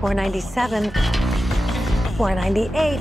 497, 498,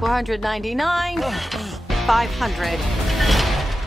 499, 500.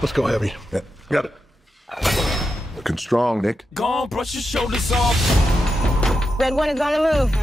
Let's go heavy. Yeah. Got it. Looking strong, Nick. Gone, brush your shoulders off. Red one is gonna move.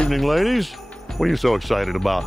Evening, ladies. What are you so excited about?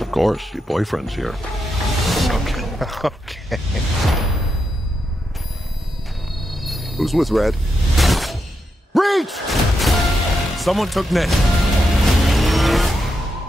Of course, your boyfriend's here. Okay. okay. Who's with Red? Reach! Someone took Nick.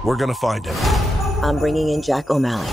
We're gonna find him. I'm bringing in Jack O'Malley.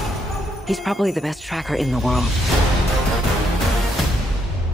He's probably the best tracker in the world.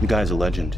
The guy's a legend.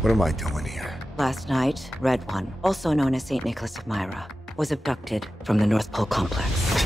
What am I doing here? Last night, Red One, also known as St. Nicholas of Myra, was abducted from the North Pole complex.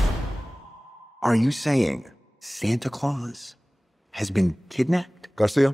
Are you saying Santa Claus has been kidnapped? Garcia?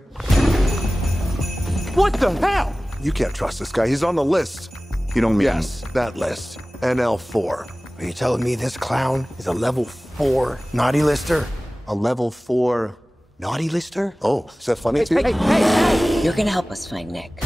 What the hell? You can't trust this guy. He's on the list. You don't mean Yes, that list. NL4. Are you telling me this clown is a level four naughty lister? a level four naughty lister? Oh, is that funny to you? You're gonna help us find Nick.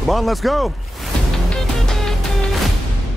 Come on, let's go.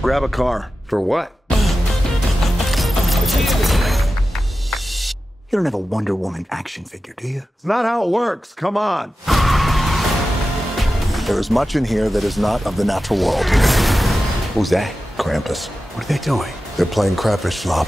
Grab a car. For what? You don't have a Wonder Woman action figure, do you? It's not how it works. Come on. There is much in here that is not of the natural world. Who's that? Krampus. What are they doing? They're playing crayfish slop.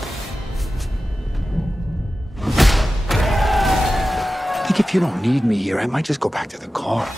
I think if you don't need me here, I might just go back to the car.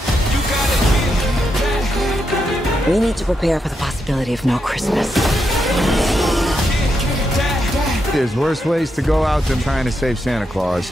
We need to prepare for the possibility of no Christmas. There's worse ways to go out than trying to save Santa Claus.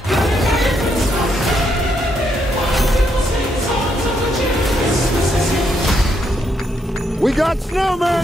We got snowmen!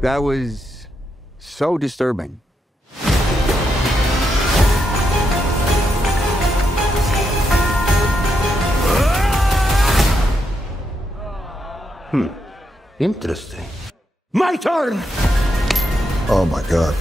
That was so disturbing. Hmm. Interesting. My turn! Oh my god.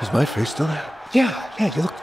Is my face still there? Yeah, yeah, you look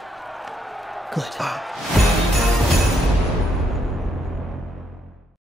good. Ah.